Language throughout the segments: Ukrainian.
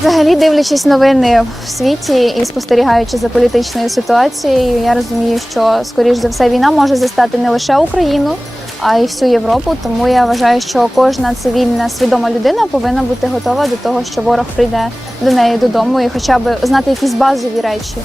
Взагалі, дивлячись новини в світі і спостерігаючи за політичною ситуацією, я розумію, що скоріш за все війна може застати не лише Україну а й всю Європу. Тому я вважаю, що кожна цивільна свідома людина повинна бути готова до того, що ворог прийде до неї додому і хоча б знати якісь базові речі.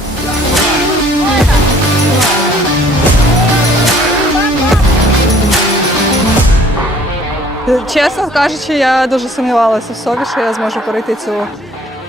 Чесно кажучи, я дуже сумнівалася в собі, що я зможу перейти цю,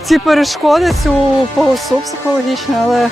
ці перешкоди, цю полосу психологічну, але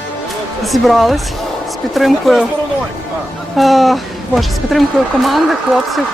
зібрались з підтримкою. Боже, з підтримкою команди, хлопців.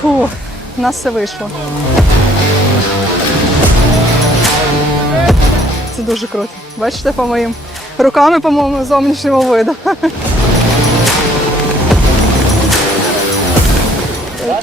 Фу, у нас все вийшло. Це дуже круто. Бачите, по моїм руками, по моєму зовнішньому виду.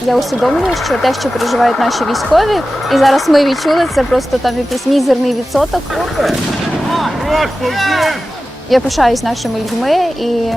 Я усвідомлюю, що те, що переживають наші військові, і зараз ми відчули це просто там якийсь мізерний відсоток. Я пишаюсь нашими людьми і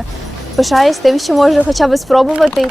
пишаюсь тим, що можу хоча б спробувати.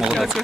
Молодець.